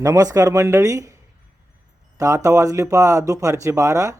नमस्कार मंडळी. तर आता वाजले पा दुपारचे बारा.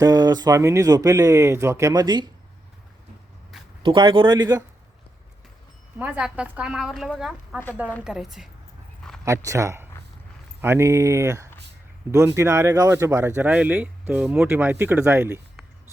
तर स्वामींनी झोपेले झोक्यामध्ये. तू काय करू राहिली का माझं आत्ताच काम आवरलं बघा. आता दळण करायचंय. अच्छा. आणि दोन तीन आऱ्या गावाच्या भाराचे राहिले तर मोठी माहिती तिकडे जायली.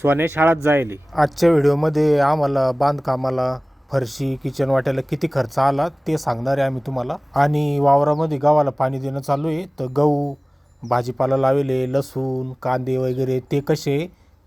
सोन्या शाळात जायली. आजच्या व्हिडिओमध्ये आम्हाला बांधकामाला फरशी किचन वाट्याला किती खर्च आला ते सांगणार आहे आम्ही तुम्हाला. आणि वावरामध्ये गावाला पाणी देणं चालू आहे तर गहू भाजीपाला लावले लसूण कांदे वगैरे ते कसे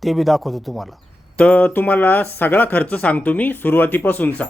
ते बी दाखवतो तुम्हाला. तर तुम्हाला सगळा खर्च सांगतो मी सुरुवातीपासूनचा.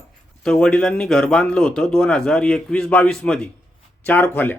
तर वडिलांनी घर बांधलं होतं दोन हजार एकवीस बावीसमध्ये चार खोल्या.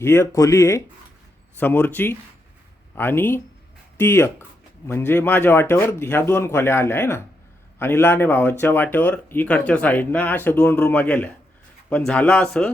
ही एक खोली आहे समोरची आणि ती एक. म्हणजे माझ्या वाट्यावर ह्या दोन खोल्या आल्या आहे ना? आणि लहाने भावाच्या वाट्यावर इकडच्या साईडनं अशा दोन रूमा गेल्या. पण झालं असं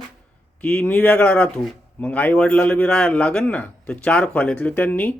की मी वेगळा राहतो. मग आई वडिलाला बी राहायला लागन ना तर चार खोल्यातले त्यांनी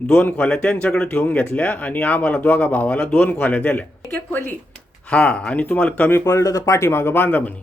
दोन खोल्या त्यांच्याकडे ठेवून घेतल्या आणि आम्हाला दोघा भावाला दोन खोल्या दिल्या. एक एक खोली. हा आणि तुम्हाला कमी पडलं तर पाठीमागं बांधा म्हणे.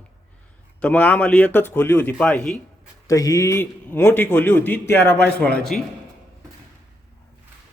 तर मग आम्हाला एकच खोली होती पहा ही. तर ही मोठी खोली होती तेरा बाय सोळाची.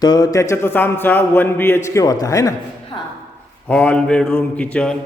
तर त्याच्यातच आमचा वन बी एच के होता आहे ना? हा. हॉल बेडरूम किचन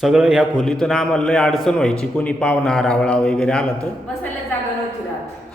सगळं ह्या खोलीतून आम्हाला लय अडचण व्हायची. कोणी पाहुणा रावळा वगैरे आला तर.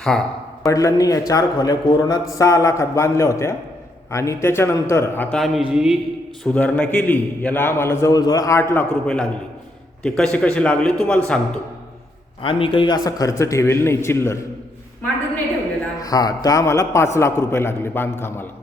हा. वडिलांनी या चार खोल्या कोरोनात सहा लाखात बांधल्या होत्या. आणि त्याच्यानंतर आता आम्ही जी सुधारणा केली याला आम्हाला जवळजवळ आठ लाख रुपये लागले. ते कसे कसे लागले तुम्हाला सांगतो. आम्ही काही असा खर्च ठेवेल नाही चिल्लर. मांडून नाही. हा तर आम्हाला पाच लाख रुपये लागले बांधकामाला.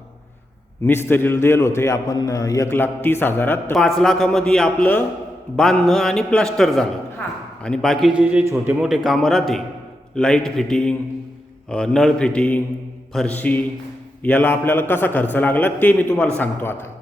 मिस्त्रीला दिलं होते आपण एक लाख तीस हजारात. तर पाच लाखामध्ये आपलं बांधणं आणि प्लास्टर झालं. आणि बाकीचे जे छोटे मोठे कामं राहते लाइट फिटिंग नळ फिटिंग फरशी याला आपल्याला कसा खर्च लागला ते मी तुम्हाला सांगतो आता.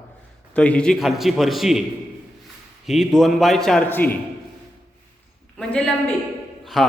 तर ही जी खालची फरशी आहे ही दोन बाय चारची. म्हणजे लंबी. हा.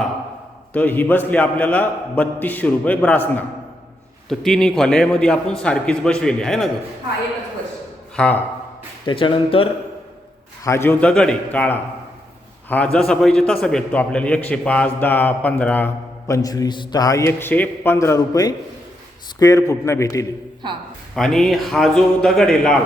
तर ही बसली आपल्याला बत्तीसशे रुपये ब्रासना. तर तिन्ही खोल्यामध्ये आपण सारखीच बसवेली आहे ना ग? हा हा. त्याच्यानंतर हा जो दगड आहे काळा हा जसा पाहिजे तसा भेटतो आपल्याला. एकशे पाच दहा पंधरा पंचवीस तर हा एकशे पंधरा रुपये स्क्वेअर फुटनं भेटेल. हा. आणि हा जो दगड आहे लाल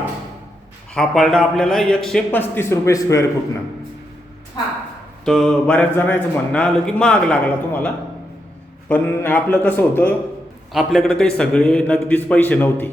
हा पडला आपल्याला एकशे पस्तीस रुपये स्क्वेअर फुटनं. तर बऱ्याच जणांचं म्हणणं आलं की महाग लागला तुम्हाला. पण आपलं कसं होतं आपल्याकडे काही सगळे नगदीच पैसे नव्हते.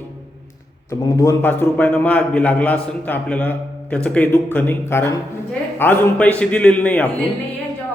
तर मग दोन पाच रुपयानं महाग बी लागला असेल तर आपल्याला त्याचं काही दुःख नाही. कारण म्हणजे अजून पैसे दिलेले नाही आपण.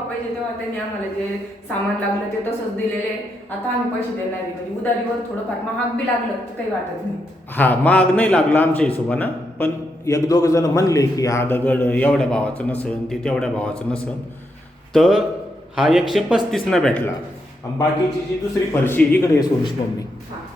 पाहिजे तेव्हा त्यांनी आम्हाला जे सामान लागलं ते तसंच दिलेले. आता आम्ही पैसे देणार नाही म्हणजे उधारीवर थोडंफार महाग बी लागलं तर काही वाटत नाही. हा महाग नाही लागला आमच्या हिशोबानं. पण एक दोघं जण म्हणले की हा दगड एवढ्या भावाचं नसन ते तेवढ्या भावाचं नसन. तर हा एकशे पस्तीसनं भेटला. आणि बाकीची जी दुसरी फरशी इकडे आहे सोनुष मम्मी. हा.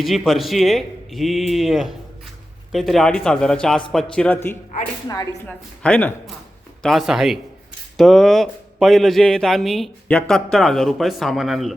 जी फरशी आहे ही काहीतरी अडीच हजाराच्या आसपासची राहती. अडीच ना अडीच ना. आहे ना? तर असं आहे. तर पहिलं जे आहे तर आम्ही एकाहत्तर हजार रुपये सामान आणलं.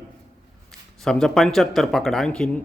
समजा पंच्याहत्तर पकडा आणखीन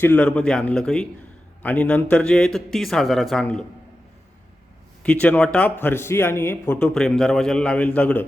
चिल्लरमध्ये आणलं काही. आणि नंतर जे आहे तर तीस हजाराचं आणलं. किचन वाटा फरशी आणि फोटो फ्रेम दरवाजाला लावेल दगडं.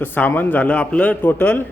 तर सामान झालं आपलं टोटल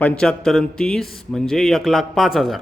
पंच्याहत्तर तीस म्हणजे एक लाख पाच हजार.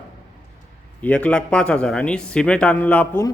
एक लाख पाच हजार. आणि सिमेंट आणलं आपण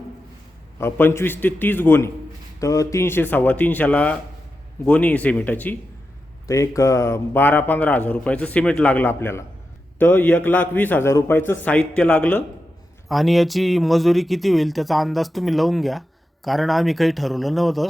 पंचवीस ते तीस गोणी. तर तीनशे सव्वा तीनशेला गोणी आहे सिमेंटाची. तर एक बारा पंधरा हजार रुपयाचं सिमेंट लागलं आपल्याला. तर एक लाख वीस हजार रुपयाचं साहित्य लागलं. आणि याची मजुरी किती होईल त्याचा अंदाज तुम्ही लावून घ्या. कारण आम्ही काही ठरवलं नव्हतं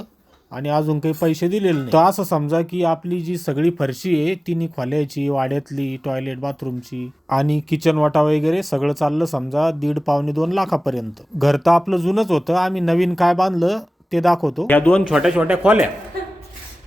आणि अजून काही पैसे दिलेले नाही. तर असं समजा की आपली जी सगळी फरशी आहे तिन्ही खोल्याची वाड्यातली टॉयलेट बाथरूमची आणि किचन वाटा वगैरे सगळं चाललं समजा दीड पावणे दोन लाखापर्यंत. घर तर आपलं जुनंच होतं. आम्ही नवीन काय बांधलं ते दाखवतो. या दोन छोट्या छोट्या खोल्या.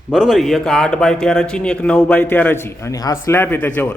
बरोबर आहे. एक आठ बाय तेराची आणि एक नऊ बाय तेराची. आणि हा स्लॅब आहे त्याच्यावर.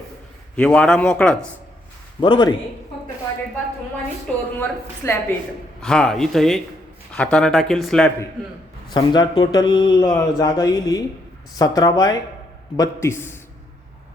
हे वारा मोकळाच. बरोबर आहे. फक्त टॉयलेट बाथरूम आणि स्टोअरवर स्लॅब येतं हा इथं हे हाताने टाकेल स्लॅब आहे. समजा टोटल जागा येईल ही सतरा बाय बत्तीस.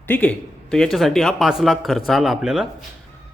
ठीक आहे? तर याच्यासाठी हा पाच लाख खर्च आला आपल्याला.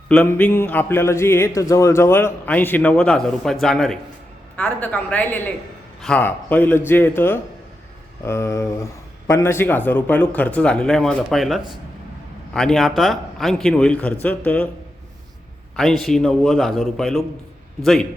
प्लंबिंग आपल्याला जी आहे तर जवळजवळ ऐंशी नव्वद हजार रुपयात जाणार आहे. अर्ध काम राहिलेलं आहे. हा पहिलं जे येतं अं, पन्नास एक हजार रुपयाला खर्च झालेला आहे माझा पहिलाच. आणि आता आणखीन होईल खर्च तर ऐंशी नव्वद हजार रुपयाला जाईल.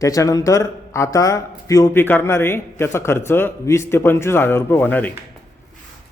त्याच्यानंतर आता पी ओ पी करणार त्याचा खर्च वीस ते पंचवीस हजार रुपये होणार. आहे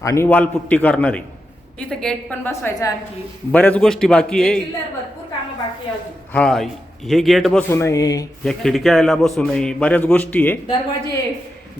आणि वालपुट्टी करणार. आहे इथं गेट पण बसवायचं आणखी. बऱ्याच गोष्टी बाकी आहे. चिल्लर भरपूर कामं बाकी आहे अजून. हा हे गेट बसू नये या खिडक्याला बसू नये बऱ्याच गोष्टी आहे. दरवाजे.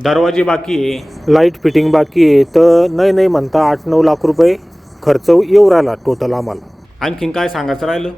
दरवाजे बाकी आहे लाइट फिटिंग बाकी आहे. तर नाही नाही म्हणता आठ नऊ लाख रुपये खर्च येऊ राहिला टोटल आम्हाला. आणखीन काय सांगायचं राहिलं?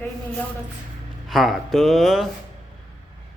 काही नाही एवढंच. हा तर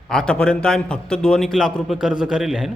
आतापर्यंत आम्ही फक्त दोन एक लाख रुपये कर्ज करेल आहे ना?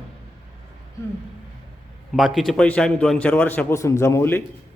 बाकीचे पैसे आम्ही दोन चार वर्षापासून जमवले.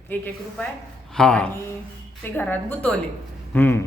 एक एक रुपये? हा. आणि ते घरात गुतवले. हम्म.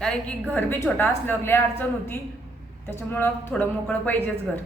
कारण की घर बी छोटा असल्यावर लय अडचण होती. त्याच्यामुळं थोडं मोकळं पाहिजेच घर.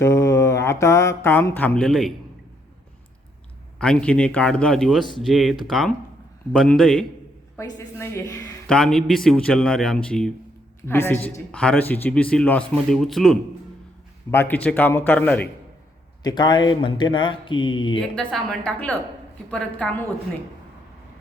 तर आता काम थांबलेलं आहे. आणखीन एक आठ दहा दिवस जे आहे ते काम बंद आहे. पैसेच नाहीये. तर आम्ही बी सी उचलणार आहे आमची बी सीची हाराशीची. हाराशीची बी सी लॉसमध्ये उचलून बाकीचे कामं करणार आहे. ते काय म्हणते ना की एकदा सामान टाकलं की परत कामं होत नाही.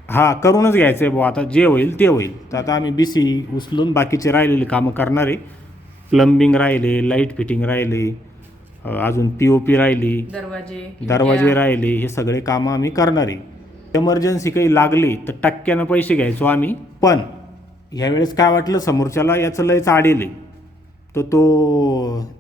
हा करूनच घ्यायचं आहे बुवा. आता जे होईल ते होईल. तर आता आम्ही बी सी उचलून बाकीचे राहिलेले कामं करणार आहे. प्लंबिंग राहिले लाइट फिटिंग राहिले अ, अजून पी ओ पी राहिली दरवाजे दरवाजे खिडक्या. राहिले हे सगळे कामं आम्ही करणार आहे. एमर्जन्सी काही लागली तर टक्क्यानं पैसे घ्यायचो आम्ही. पण ह्यावेळेस काय वाटलं? समोरच्याला याचं लयच आडेल तर तो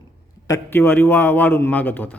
टक्केवारी वा वाढून मागत होता.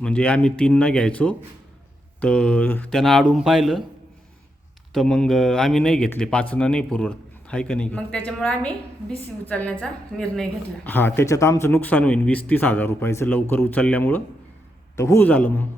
म्हणजे आम्ही तीननं घ्यायचो. तर त्यानं आडून पाहिलं. तर मग आम्ही नाही घेतले. पाचनं नाही पुरवत. आहे का नाही? मग त्याच्यामुळे आम्ही बीसी उचलण्याचा निर्णय घेतला. हां त्याच्यात आमचं नुकसान होईल वीस तीस हजार रुपयाचं लवकर उचलल्यामुळं. तर होऊ झालं मग.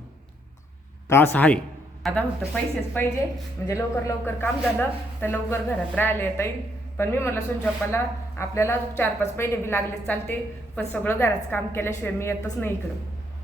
तर असं आहे. आता फक्त पैसेच पाहिजे. म्हणजे लवकर लवकर काम झालं तर लवकर घरात राहायला येता येईल. पण मी म्हणलं सोनचप्पाला आपल्याला चार पाच पहिले बी लागले चालते. पण सगळं घराचं काम केल्याशिवाय मी येतच नाही इकडं.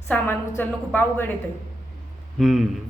सामान उचलणं खूप अवघड येतं.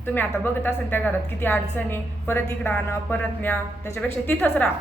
तुम्ही आता बघत असाल त्या घरात किती अडचणी परत इकडं आणा परत न्या. त्याच्यापेक्षा तिथंच राहा.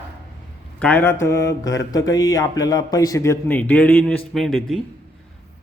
काय राहतं? घर तर काही आपल्याला पैसे देत नाही. डेड इन्व्हेस्टमेंट आहे ती.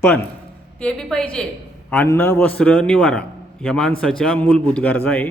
पण ते बी पाहिजे. अन्न वस्त्र निवारा. ह्या माणसाच्या मूलभूत गरजा आहे.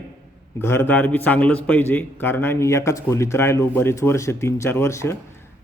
घरदार बी चांगलंच पाहिजे. कारण आम्ही एकाच खोलीत राहिलो बरेच वर्ष तीन चार वर्ष.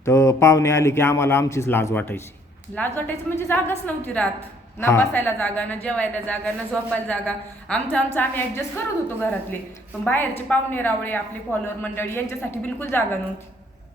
तर पाहुणे आले की आम्हाला आमचीच लाज वाटायची. लाज वाटायचं म्हणजे जागाच नव्हती राहत ना हा. बसायला जागा ना जेवायला जागा ना झोपायला जागा. आमचं आमचं आम्ही ऍडजस्ट करत होतो घरातले. पण बाहेरचे पाहुणे रावळे आपले फॉलोअर मंडळी यांच्यासाठी बिलकुल जागा नव्हती.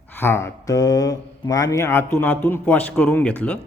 हां तर मग आम्ही आतून आतून पॉश करून घेतलं.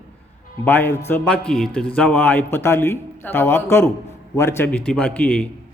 बाहेरचं बाकी आहे. तर जेव्हा ऐपत आली तेव्हा तेव्हा करू. वरच्या भीती बाकी आहे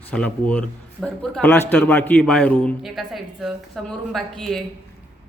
भरपूर काम प्लास्टर बाकी आहे बाहेरून. एका साईडचं समोरून बाकी आहे.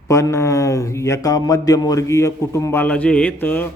पण अं, एका मध्यमवर्गीय कुटुंबाला जे आहे तर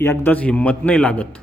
एकदाच हिंमत नाही लागत.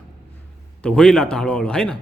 तर होईल आता हळूहळू आहे ना?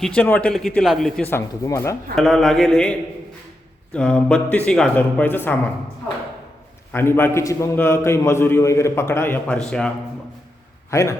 किचन वाटेल किती लागले ते सांगतो तुम्हाला. त्याला लागेल हे, बत्तीस एक हजार रुपयाचं सामान. हो. आणि बाकीची मग काही मजुरी वगैरे पकडा या फारशा. आहे ना?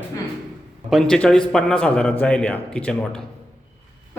पंचेचाळीस पन्नास हजारात जाईल या किचन वाटा.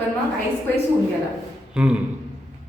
पण मग काहीच पैसे होऊन गेला. हम्म.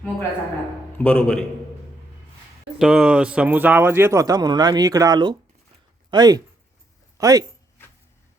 मोकळा जागा बरोबर आहे. तर समूचा आवाज येत होता म्हणून आम्ही इकडं आलो. ऐ ऐ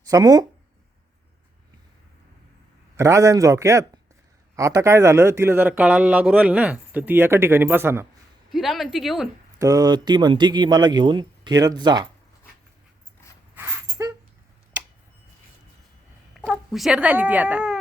समू. राज आणि झोक्यात. आता काय झालं तिला जरा कळायला लागू राहिलं ना तर ती एका ठिकाणी बसा ना फिरा म्हणती घेऊन. तर ती म्हणते की मला घेऊन फिरत जा. हुशार झाली ती आता.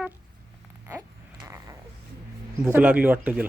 भूक लागली वाटतं तिला.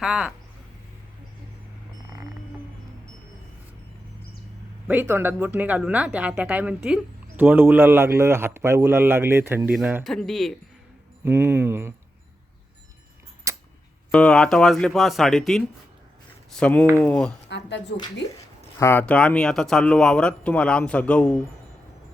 हा. बाई तोंडात बोटणे घालू ना त्या त्या काय म्हणतील? तोंड उलायला लागलं हातपाय उलायला लागले थंडीनं. थंडी आहे. हम्म. तर आता वाजले पहा साडेतीन. समूह आता झोपली? हा तर आम्ही आता चाललो वावरात. तुम्हाला आमचा गहू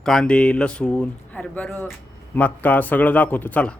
कांदे लसूण हरभर. मक्का सगळं दाखवतो. चला.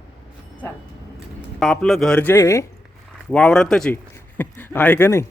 चाल आपलं घर जे आहे वावरातच आहे. आहे का नाही?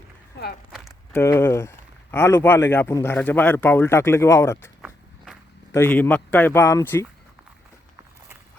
तर आलो पाहिलं की आपण घराच्या बाहेर पाऊल टाकलं की वावरात. तर ही मक्का आहे पहा आमची.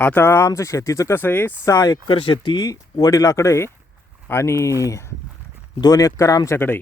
आता आमचं शेतीचं कसं आहे सहा एकर शेती वडिलाकडे आहे आणि दोन एकर आमच्याकडे आहे.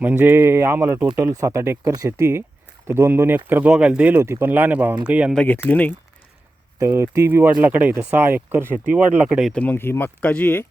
म्हणजे आम्हाला टोटल सात आठ एकर शेती आहे. तर दोन दोन एकर दोघायला दिली होती पण लहान भावानं काही यंदा घेतली नाही. तर ती बी वडिलाकडे तर सहा एकर शेती वडिलाकडे तर मग ही मक्का जी आहे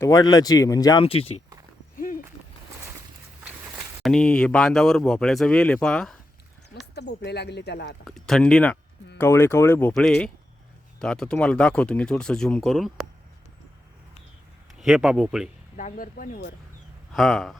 तर वडिलाची आहे म्हणजे आमचीच. आणि हे बांधावर भोपळ्याचा वेल आहे पहा. मस्त भोपळे लागले त्याला आता. थंडी ना कवळे कवळे भोपळे तर आता तुम्हाला दाखवतो मी थोडंसं झूम करून. हे पा भोपळे. डांगर पण वर. हा.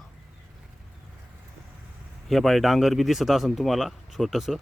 हे पाय डांगर बी दिसत असेल तुम्हाला छोटंसं.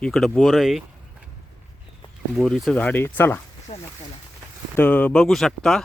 इकडं बोरं आहे. बोरीचं झाड आहे. चला. चला चला. तर बघू शकता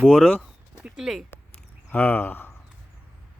बोरं. पिकले. हा.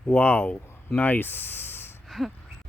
वाव. नाईस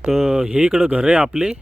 तर हे इकडं घर आहे आपले.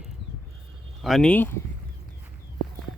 आणि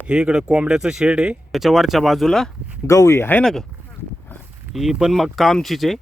हे इकडं कोंबड्याचं शेड आहे. त्याच्या वरच्या बाजूला गहू आहे. आहे ना ग? ही पण मग कामचीच आहे.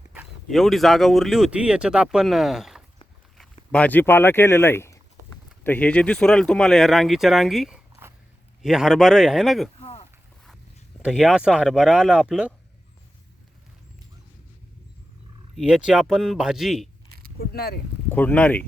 एवढी जागा उरली होती. याच्यात आपण अं, भाजीपाला केलेला आहे. तर हे जे दिसू राहिलं तुम्हाला या रांगीच्या रांगी हे हरभरा आहे ना ग? हा. तर हे असं हरभरा आलं आपलं. याची आपण भाजी आहे खोडणारी.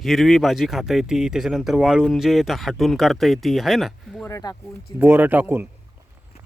हिरवी भाजी खाता येते त्याच्यानंतर वाळून जे येतं हाटून करता येते आहे ना? बोरं टाकून चिंच बोरं टाकून.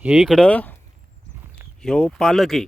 हे इकडं ह्यो पालक आहे.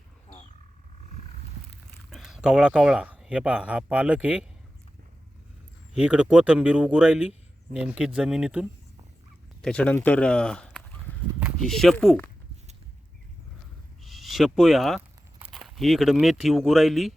कवळा कवळा. हे पहा हा पालक आहे. ही इकडं कोथंबीर उगू राहिली नेमकीच जमिनीतून. त्याच्यानंतर ही शेपू. शेपू या. ही इकडं मेथी उगू राहिली.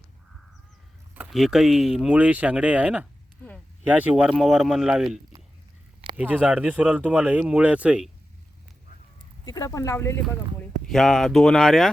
हे काही मुळे शांगडे आहे ना? हम्म. हे अशी वर्मा वर्मन लावेल. हे जे झाड दिसू राहिलं तुम्हाला हे मुळ्याचं आहे. तिकडं पण लावलेले बघा मुळे. ह्या दोन आऱ्या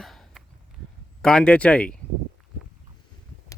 कांद्याच्या आहे.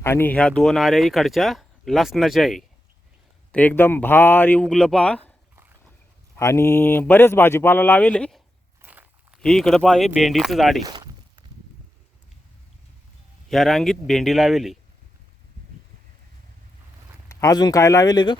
आणि ह्या दोन आऱ्या इकडच्या लसणाच्या आहे. ते एकदम भारी उगलं पहा. आणि बरेच भाजीपाला लावेल आहे. ही इकडं पहा हे भेंडीचं झाड आहे. ह्या रांगीत भेंडी लावेली अजून काय लावेले ग?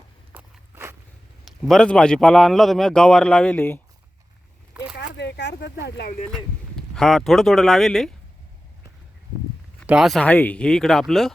बरंच भाजीपाला आणला होता मी गवार लावेले हा. थोडं थोडं लावेल. तर असं आहे हे इकडं आपलं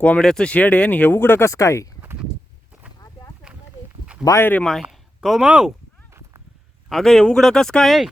कोंबड्याचं शेड आहे आणि हे उघडं कसं काय? बाहेर आहे माय. कौ माव अगं हे उघडं कसं काय आहे?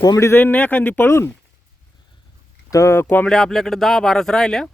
कोंबडी जाईन ना एखादी पळून. तर कोंबड्या आपल्याकडे दहा बाराच राहिल्या.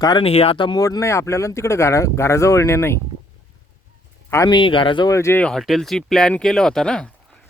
कारण हे आता मोड नाही आपल्याला तिकडं घरा घराजवळ ने नाही. आम्ही घराजवळ जे हॉटेलची प्लॅन केलं होता ना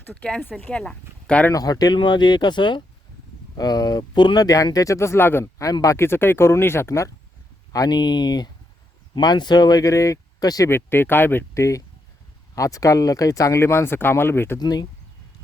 तू कॅन्सल केला. कारण हॉटेलमध्ये कसं अं, पूर्ण ध्यान त्याच्यातच लागन. आम्ही बाकीचं काही करू नाही शकणार. आणि माणसं वगैरे कसे भेटते काय भेटते? आजकाल काही चांगले माणसं कामाला भेटत नाही.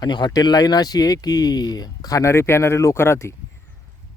आणि हॉटेल लाईन अशी आहे की खाणारे प्याणारे लोक राहते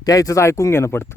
त्याचं ऐकून घेणं पडतं.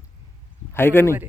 आहे का नाही.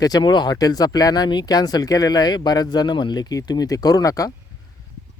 त्याच्यामुळं हॉटेलचा प्लॅन आम्ही कॅन्सल केलेला आहे. बऱ्याच जण म्हणले की तुम्ही ते करू नका.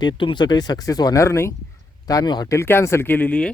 ते तुमचं काही सक्सेस होणार नाही. तर आम्ही हॉटेल कॅन्सल केलेली आहे.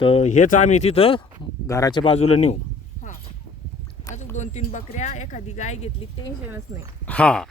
तर हेच आम्ही तिथं घराच्या बाजूला नेऊ. हा. अजून दोन तीन बकऱ्या एखादी गाय घेतली टेन्शनच नाही. हा.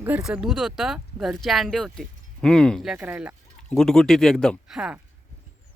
घरचं दूध होतं घरचे अंडे होते हम्म. लेकरायला. गुटगुटीत एकदम. हा.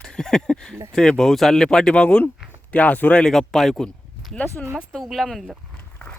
ते भाऊ चालले पाठीमागून ते हसू राहिले गप्पा ऐकून. लसूण मस्त उगला म्हणलं.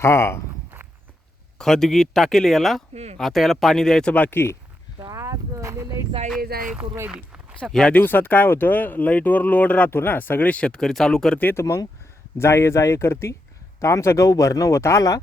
हा. खत गीत टाकेल याला हम्म. आता याला पाणी द्यायचं बाकी. तर आज लय लाइट जाये जाये करू राहिली. सकाळ- ह्या दिवसात काय होतं लाईटवर लोड राहतो ना सगळे शेतकरी चालू करते तर मग जाये जाये करती. तर आमचा गहू भरणं होत आला.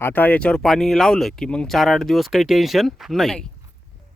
आता याच्यावर पाणी लावलं की मग चार आठ दिवस काही टेन्शन नाही.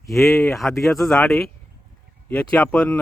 हे हादग्याचं झाड आहे. याची आपण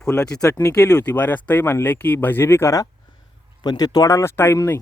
फुलाची चटणी केली होती. बऱ्याच ताई म्हणले की भजे बी करा पण ते तोडायलाच टाईम नाही.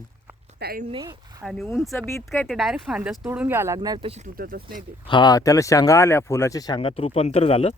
टाइम नाही. आणि उंच बीत काय ते डायरेक्ट फांद्याच तोडून घ्यावं लागणार तशी तुटतच नाही ते. हा त्याला शेंगा आल्या. फुलाच्या शेंगात रूपांतर झालं.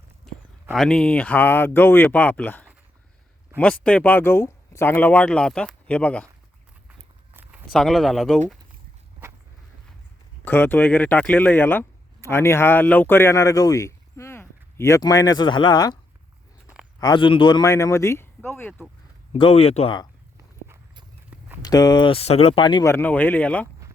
आणि हा गहू आहे पहा आपला. मस्त आहे पहा गहू. चांगला वाढला आता. हे बघा. चांगला झाला गहू. खत वगैरे टाकलेलं आहे याला. आणि हा लवकर येणारा गहू आहे. एक महिन्याचा झाला. हा. अजून दोन महिन्यामध्ये गहू येतो. गहू येतो हा. तर सगळं पाणी भरणं होईल याला.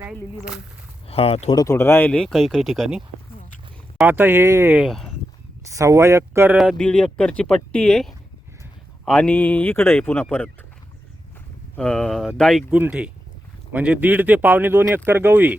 राहिलेली हा थोडं थोडं राहिले काही काही ठिकाणी. आता हे सव्वा एकर दीड एकरची पट्टी आहे. आणि इकडं आहे पुन्हा परत. एक गुंठे. म्हणजे दीड ते पावणे दोन एकर गहू आहे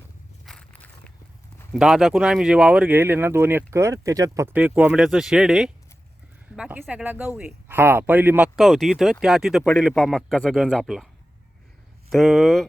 दादाकडून आम्ही जे वावर घेले ना दोन एकर त्याच्यात फक्त एक कोंबड्याचं शेड आहे. बाकी सगळा गहू आहे. हा पहिली मक्का होती इथं त्या तिथं पडेल पा मक्काचा गंज आपला. तर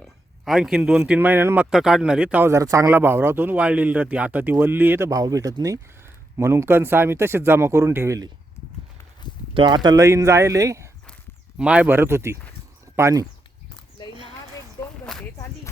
आणखीन दोन तीन महिन्यानं मक्का काढणार आहे तेव्हा जरा चांगला भाव राहतो वाळलेली राहते. आता ती वल्ली आहे तर भाव भेटत नाही. म्हणून कणसं आम्ही तसेच जमा करून ठेवली. तर आता लईन जायले माय भरत होती पाणी लई ना आज एक दोन घंटे चाली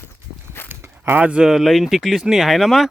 आज लईन टिकलीच नाही आहे ना मा?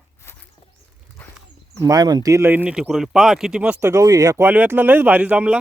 माय म्हणती लईननी टिकवली पा किती मस्त गहू आहे. ह्या कॉलव्यातला लयच भारी जमला.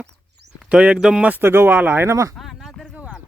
तर एकदम मस्त गहू आला आहे ना मा? हा नादर गहू आला.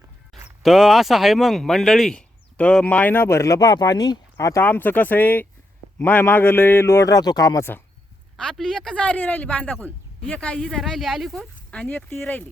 तर असं आहे मग मंडळी. तर मायना भरलं पा पाणी. आता आमचं कसं आहे माय मागं लय लोड राहतो कामाचा. आपली एकच आरी राहिली बांधाकून. एक आई इथं राहिली आली कोण आणि एक ती राहिली.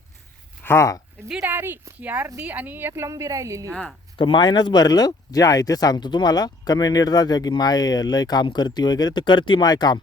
हा. दीड आरी ही अर्धी आणि एक लंबी राहिलेली. हा. तर मायनंच भरलं जे आहे ते सांगतो तुम्हाला. कमेंट येत राहते की माय लय काम करते वगैरे तर करते माय काम.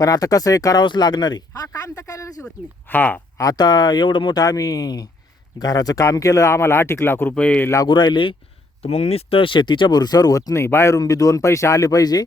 पण आता कसं आहे करावंच लागणार आहे. हा काम तर करायलाच होत नाही. हा आता एवढं मोठं आम्ही घराचं काम केलं आम्हाला आठ एक लाख रुपये लागू राहिले. तर मग नुसतं शेतीच्या भरोश्यावर होत नाही. बाहेरून बी दोन पैसे आले पाहिजे.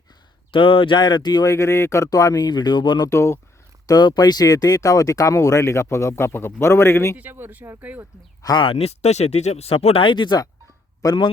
तर जाहिराती वगैरे करतो आम्ही व्हिडिओ बनवतो. तर पैसे येते तेव्हा ते कामं होऊ राहिले गप्पा गप गप्पा गप बरोबर आहे की नाही? तिच्या भरोश्यावर काही होत नाही. हा नुसतं शेतीच्या सपोर्ट आहे तिचा. पण मग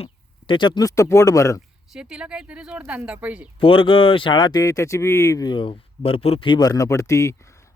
त्याच्यात नुसतं पोट भरण शेतीला काहीतरी जोडधंदा पाहिजे. पोरग शाळात आहे त्याची बी अं, भरपूर फी भरणं पडती.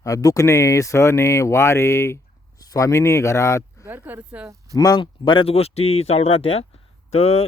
अं, दुखणे सण आहे वार आहे स्वामिनी घरात. घर खर्च. मग बऱ्याच गोष्टी चालू राहत्या. तर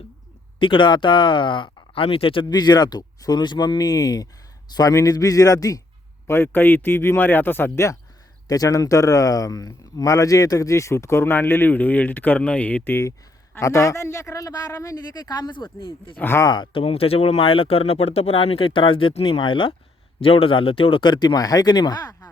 तिकडं आता आम्ही त्याच्यात बिझी राहतो. सोनूची मम्मी स्वामिनीच बिझी राहती. प काही ती बिमारी आता सध्या. त्याच्यानंतर अं, मला जे येतं जे शूट करून आणलेले व्हिडिओ एडिट करणं हे ते. आता- नादान लेकराला बारा महिने ते काही कामच होत नाही त्याच्यात. हा तर मग त्याच्यामुळे मायला करणं पडतं पण आम्ही काही त्रास देत नाही मायला. जेवढं झालं तेवढं करते माय. आहे का नाही माय? हा हा.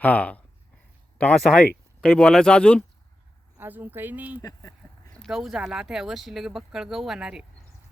हा. तर असं आहे. काही बोलायचं अजून? अजून काही नाही. गहू झाला आता या वर्षी लगे बक्कळ गहू होणार आहे.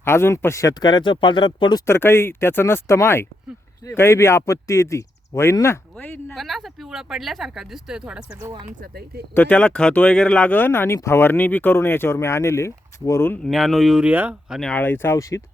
अजून प शेतकऱ्याचं पदरात पडूस तर काही त्याचं नसतं माय. काही बी आपत्ती येते. होईन ना? होईन ना. पण असं पिवळा पडल्यासारखा दिसतोय थोडासा गहू आमचा ताई. ते- तर त्याला खत वगैरे लागन आणि फवारणी बी करून याच्यावर मी आणले. वरून नॅनो युरिया आणि आळाईचं औषध.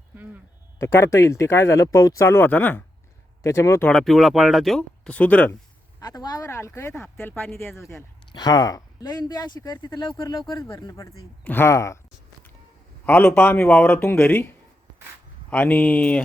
तर करता येईल. ते काय झालं? पाऊस चालू होता ना. त्याच्यामुळे थोडा पिवळा पडला तो तर सुधरण आता वावर हलकं येत हप्त्याला पाणी द्यायचं त्याला हा. लईन बी अशी करते तर लवकर लवकरच भरणं पडतं. हा. आलो पहा मी वावरातून घरी. आणि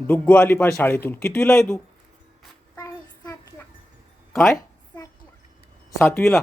डुग्गू आली पहा शाळेतून. कितवीला आहे तू? काय? सातवीला.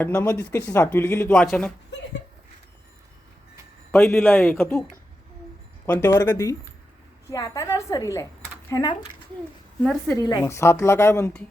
मध्येच कशी सातवीला गेली तू अचानक? पहिलीला आहे का तू? कोणत्या वर्गात ही ही आता नर्सरीला आहे. है ना? नर्सरीला आहे. मग सातला काय म्हणती?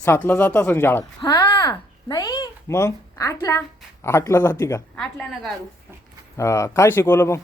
सातला जात असन शाळात हा नाही. मग? आठला. आठला जाती का? आठला ना गारू हा काय शिकवलं मग?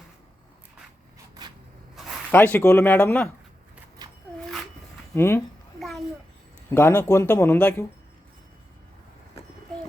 काय शिकवलं मॅडम ना? हं? गाणं. कोणतं म्हणून दाखवू. ते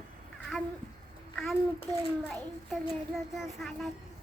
आम- आम्ही ते म- इथं गेलो तर शाळेत मम्मी आला बरं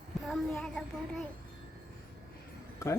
काय?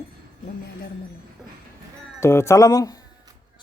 तर चला मग.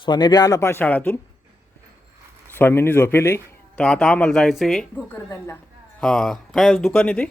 सोने बी आला पा शाळातून. स्वामींनी झोपेले. तर आता आम्हाला जायचं आहे भोकरदनला. हा. काय आज दुकान आहे ते?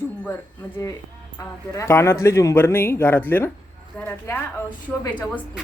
झुंबर. म्हणजे अं, ते राहतात कानातले झुंबर नाही घरातले ना? घरातल्या अं, शोभेच्या वस्तू.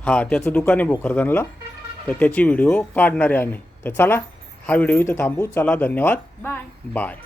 हा त्याचं दुकान आहे भोकरदनला. तर त्याची व्हिडिओ काढणार आहे आम्ही. तर चला हा व्हिडिओ इथं थांबू. चला धन्यवाद. बाय. बाय.